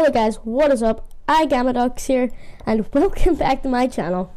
Hello guys, what is up? iGamaDox here, and welcome back to my channel.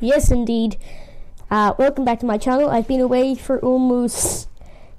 Yes, indeed. Uh, welcome back to my channel. I've been away for almost,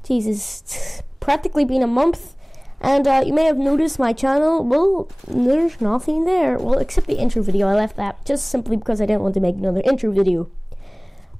Jesus, practically been a month. And uh, you may have noticed my channel, well, there's nothing there. Well, except the intro video. I left that just simply because I didn't want to make another intro video.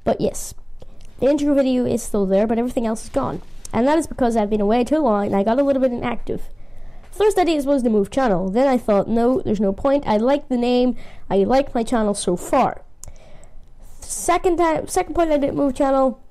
But yes, the intro video is still there, but everything else is gone. And that is because I've been away too long and I got a little bit inactive. First idea was to move channel. Then I thought, no, there's no point. I like the name. I like my channel so far. Second time, second point I didn't move channel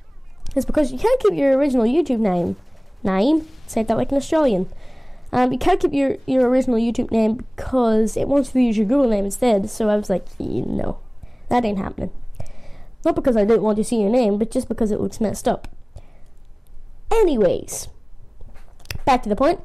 is because you can't keep your original YouTube name. Name? Say that like an Australian. Um, you can't keep your, your original YouTube name because it wants you to use your Google name instead. So I was like, no, that ain't happening. Not because I didn't want to see your name, but just because it looks messed up. Anyways, back to the point.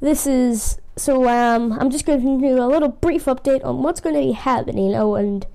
This is so um, I'm just going to do a little brief update on what's going to be happening. Oh, and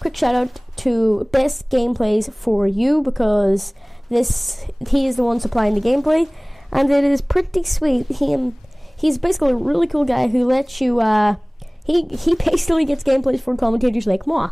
quick shout out to Best Gameplays for you because this he is the one supplying the gameplay, and it is pretty sweet. He um, he's basically a really cool guy who lets you. Uh, he he basically gets gameplays for commentators like moi,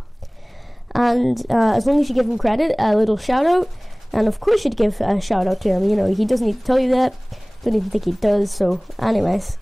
and uh, as long as you give him credit, a little shout out, and of course you'd give a shout out to him. You know he doesn't need to tell you that. Don't even think he does. So, anyways,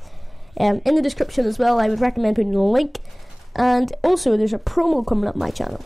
um, in the description as well, I would recommend putting a link. And also, there's a promo coming up my channel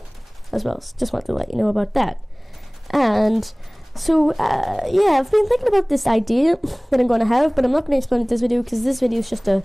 as well. So just want to let you know about that. And so, uh, yeah, I've been thinking about this idea that I'm going to have, but I'm not going to explain it in this video because this video is just a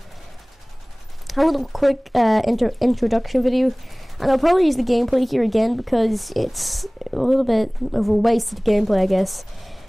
a little quick uh, intro introduction video. And I'll probably use the gameplay here again because it's a little bit of a wasted gameplay, I guess.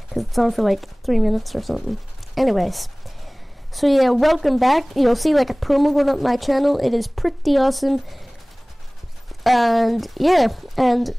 Because it's on for like three minutes or something. Anyways. So yeah, welcome back. You'll see like a promo going up my channel. It is pretty awesome. And yeah, and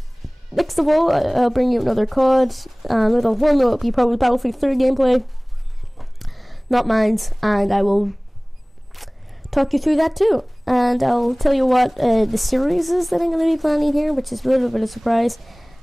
next of all, I'll bring you another card. A little one will be probably Battlefield 3 gameplay. Not mine. And I will talk you through that too. And I'll tell you what uh, the series is that I'm going to be planning here, which is a little bit of a surprise.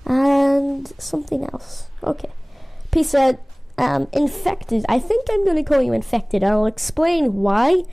And something else. Okay. Peace out. Um, infected. I think I'm going to call you infected. I'll explain why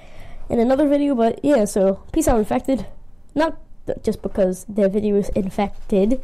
in another video, but yeah, so peace out, infected. Not just because the video is infected,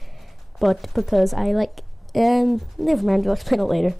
but because I like. Um, never mind, I'll explain it later.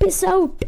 Peace out!